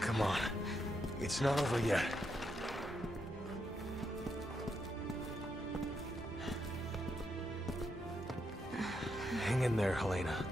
Come on. It's not over yet. Hang in there, Helena.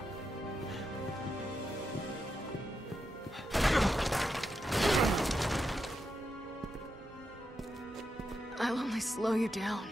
I'll only slow you down.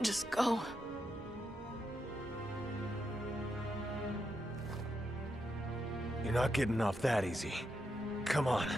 Just go. You're not getting off that easy. Come on.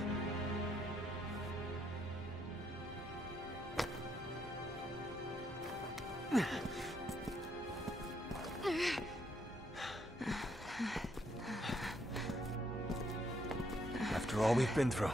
After all we've been through,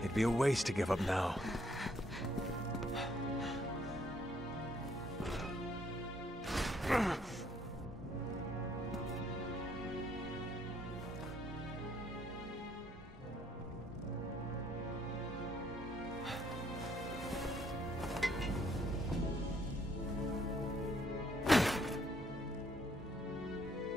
it'd be a waste to give up now.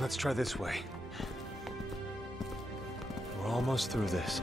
Let's try this way. We're almost through this.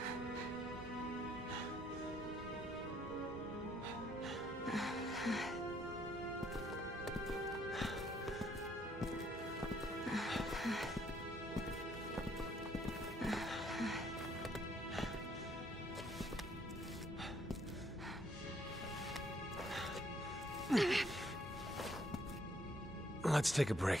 Let's take a break.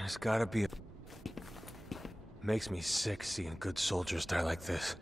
There's gotta be a... Makes me sick seeing good soldiers die like this.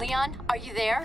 Leon, are you there?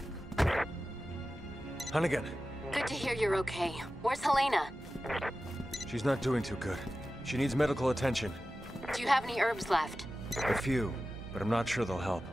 Hunnigan, Good to hear you're okay. Where's Helena? she's not doing too good. She needs medical attention. Do you have any herbs left? A few, but I'm not sure they'll help.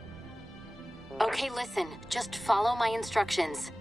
Okay, listen. Just follow my instructions.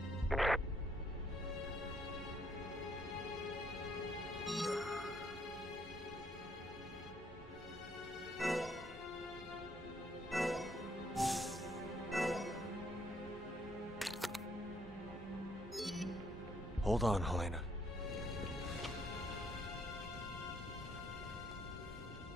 Hold on, Helena.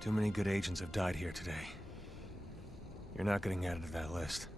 Too many good agents have died here today. You're not getting added to that list.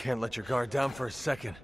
Can't let your guard down for a second.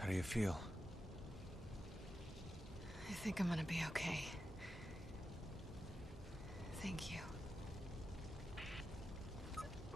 How do you feel? I think I'm gonna be okay. Thank Thank you.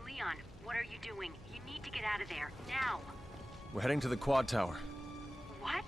Leon, what are you doing? You need to get out of there, now! We're heading to the quad tower. What?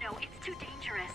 No, it's too dangerous.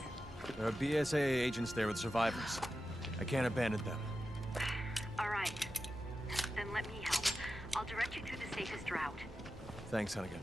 There are BSAA agents there with survivors. I can't abandon them. Alright. Then let me help. I'll direct you through the safest route. Thanks, Hunnigan.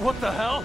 What the hell?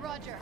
Roger.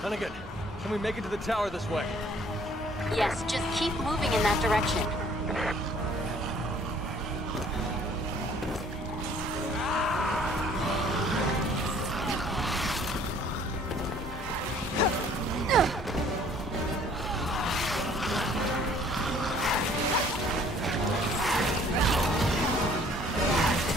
Hunnigan, can we make it to the tower this way? Yes, just keep moving in that direction.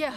Yeah.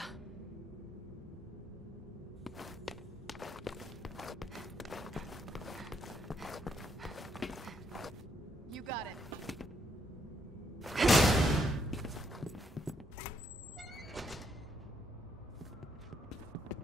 You got it.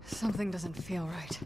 Something doesn't feel right.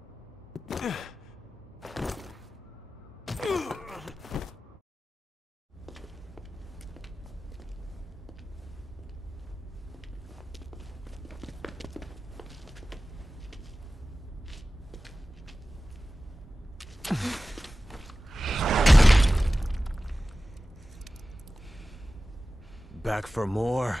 Back for more?